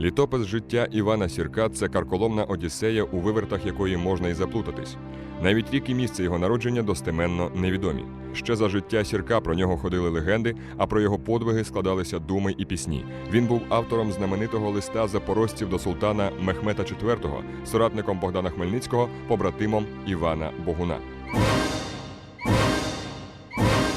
Літопис життя Івана Сірка це карколомна одіссея, у вивертах якої можна і заплутатись. Навіть рік і місце його народження достеменно невідомі. Ще за життя Сірка про нього ходили легенди, а про його подвиги складалися думи і пісні. Він був автором знаменитого листа запорожців до султана Мехмета IV, соратником Богдана Хмельницького, побратимом Івана Богуна.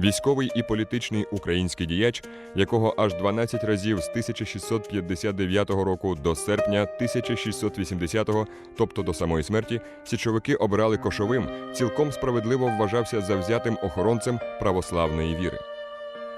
Військовий і політичний український діяч, якого аж 12 разів з 1659 року до серпня 1680, тобто до самої смерті, січовики обирали кошовим, цілком справедливо вважався завзятим охоронцем православної віри.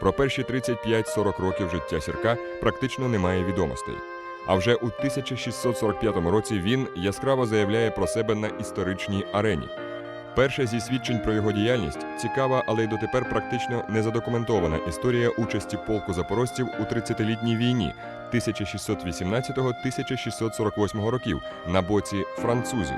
Про перші 35-40 років життя Сірка практично немає відомостей. А вже у 1645 році він яскраво заявляє про себе на історичній арені. Перша зі свідчень про його діяльність цікава, але й дотепер практично незадокументована історія участі полку запорожців у 30-літній війні 1618-1648 років на боці французів.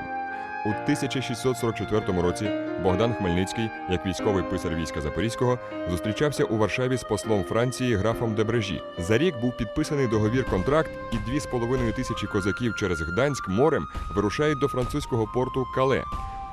У 1644 році Богдан Хмельницький, як військовий писар війська Запорізького, зустрічався у Варшаві з послом Франції графом Дебрежі. За рік був підписаний договір-контракт, і дві з половиною тисячі козаків через Гданськ морем вирушають до французького порту Кале.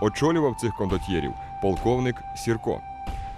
Очолював цих кондотьєрів полковник Сірко.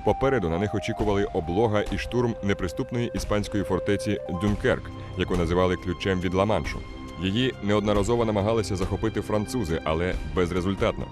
Попереду на них очікували облога і штурм неприступної іспанської фортеці Дюнкерк, яку називали ключем від Ла-Маншу. Її неодноразово намагалися захопити французи, але безрезультатно.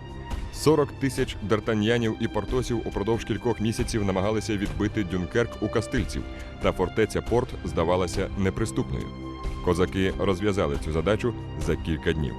40 тисяч дартаньянів і портосів упродовж кількох місяців намагалися відбити Дюнкерк у кастильців, та фортеця Порт здавалася неприступною. Козаки розв'язали цю задачу за кілька днів.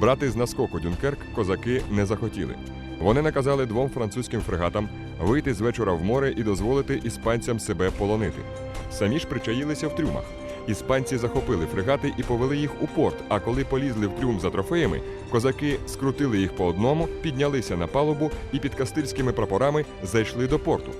Брати з наскоку Дюнкерк козаки не захотіли. Вони наказали двом французьким фрегатам вийти з вечора в море і дозволити іспанцям себе полонити. Самі ж причаїлися в трюмах. Іспанці захопили фрегати і повели їх у порт. А коли полізли в трюм за трофеями, козаки скрутили їх по одному, піднялися на палубу і під кастильськими прапорами зайшли до порту.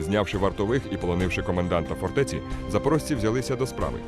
Знявши вартових і полонивши коменданта фортеці, запорожці взялися до справи.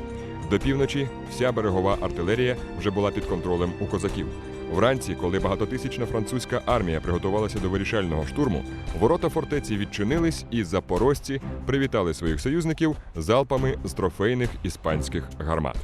До півночі вся берегова артилерія вже була під контролем у козаків. Вранці, коли багатотисячна французька армія приготувалася до вирішального штурму, ворота фортеці відчинились, і запорожці привітали своїх союзників залпами з трофейних іспанських гармат.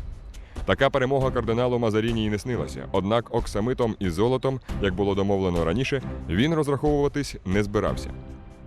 Така перемога кардиналу Мазаріні й не снилася. Однак оксамитом і золотом, як було домовлено раніше, він розраховуватись не збирався.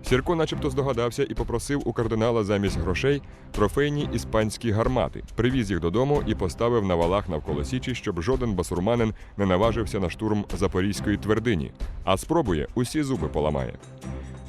Сірко начебто здогадався і попросив у кардинала замість грошей трофейні іспанські гармати, привіз їх додому і поставив на валах навколо січі, щоб жоден басурманин не наважився на штурм запорізької твердині, а спробує усі зуби поламає.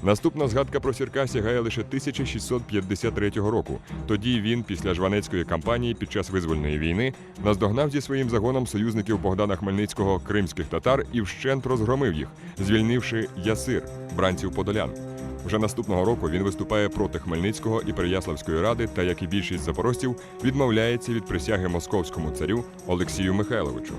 Наступна згадка про Сірка сягає лише 1653 року. Тоді він, після жванецької кампанії під час визвольної війни, наздогнав зі своїм загоном союзників Богдана Хмельницького кримських татар і вщент розгромив їх, звільнивши Ясир, бранців подолян. Вже наступного року він виступає проти Хмельницького і Переяславської ради та, як і більшість запорожців, відмовляється від присяги московському царю Олексію Михайловичу.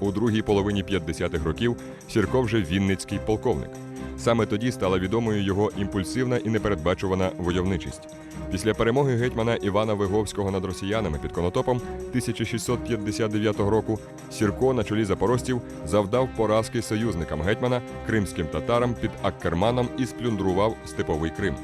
У другій половині 50-х років Сірко вже вінницький полковник. Саме тоді стала відомою його імпульсивна і непередбачувана войовничість. Після перемоги гетьмана Івана Виговського над росіянами під Конотопом 1659 року Сірко на чолі запорожців завдав поразки союзникам гетьмана, кримським татарам під Аккерманом і сплюндрував степовий Крим.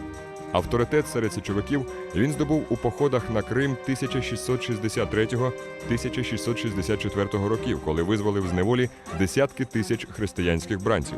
Авторитет серед січовиків він здобув у походах на Крим 1663-1664 років, коли визволив з неволі десятки тисяч християнських бранців.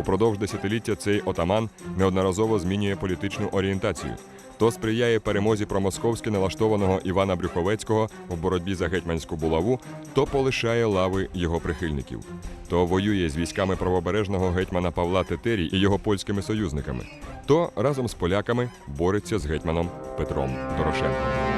Упродовж десятиліття цей отаман неодноразово змінює політичну орієнтацію. То сприяє перемозі промосковськи налаштованого Івана Брюховецького в боротьбі за гетьманську булаву, то полишає лави його прихильників, то воює з військами правобережного гетьмана Павла Тетері і його польськими союзниками, то разом з поляками бореться з гетьманом Петром Дорошенком.